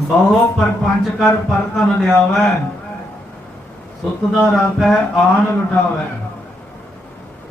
ਬਹੁ ਪਰਪੰਚ ਕਰ ਪਰਤਨ ਲਿਆਵੈ, ਸੁਤ ਦਾ ਰੱਬ ਹੈ ਆਨ ਲੁਟਾਵੈ।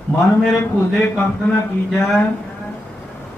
ਮਨ ਮੇਰੇ ਭੂਦੇ ਕੰਤ ਨਾ ਕੀਜੈ,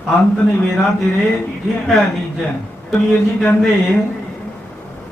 ਅੰਤ ਨਿਵੇਰਾ ਤੇਰੇ ਜੀਪੈ ਲੀਜੈ ਵੀਰ ਜੀ ਕਹਿੰਦੇ,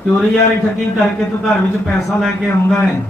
ਚੋਰੀ ਯਾਰੀ ਠੱਗੀ ਕਰਕੇ ਤੂੰ ਘਰ ਵਿੱਚ ਪੈਸਾ ਲੈ ਕੇ ਆਉਂਦਾ ਹੈ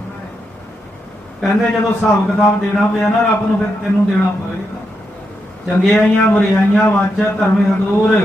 ਕਹਿੰਦੇ ਜਦੋਂ ਹਿਸਾਬ ਕਿਤਾਬ ਦੇਣਾ ਪਿਆ ਨਾ, ਰੱਬ ਨੂੰ ਫਿਰ ਤੈਨੂੰ ਦੇਣਾ ਪਵੇਗਾ। ਚੰਗਿਆਈਆਂ ਬੁਰਾਈਆਂ ਵਾਚਾ ਧਰਮੇ ਹਦੂਰ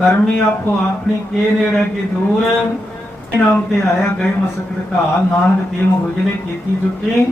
ਕਰਮੀ ਆਪੋ ਆਪਣੀ ਕੇ ਨੇੜੇ ਕੀ ਦੂਰ। ਨਾਮ ਤੇ ਆਇਆ ਗਏ ਮਸਕ ਢਾਲ ਨਾਨਕ ਤੇ ਮੁਜਲੇ ਕੀਤੀ ਜੁਟੀ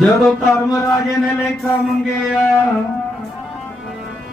ਜਦੋਂ ਧਰਮ ਰਾਜੇ ਨੇ ਲੇਖਾ ਮੰਗਿਆ,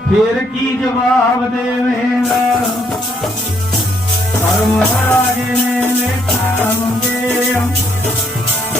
ਫਿਰ ਕੀ ਜਵਾਬ ਦੇਵੇਂਗਾ? ਧਰਮ ਰਾਜੇ ਨੇ ਲੇਖਾ ਮੰਗਿਆ,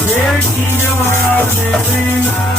ਫਿਰ ਕੀ ਜਵਾਬ ਦੇਵੇਂਗਾ?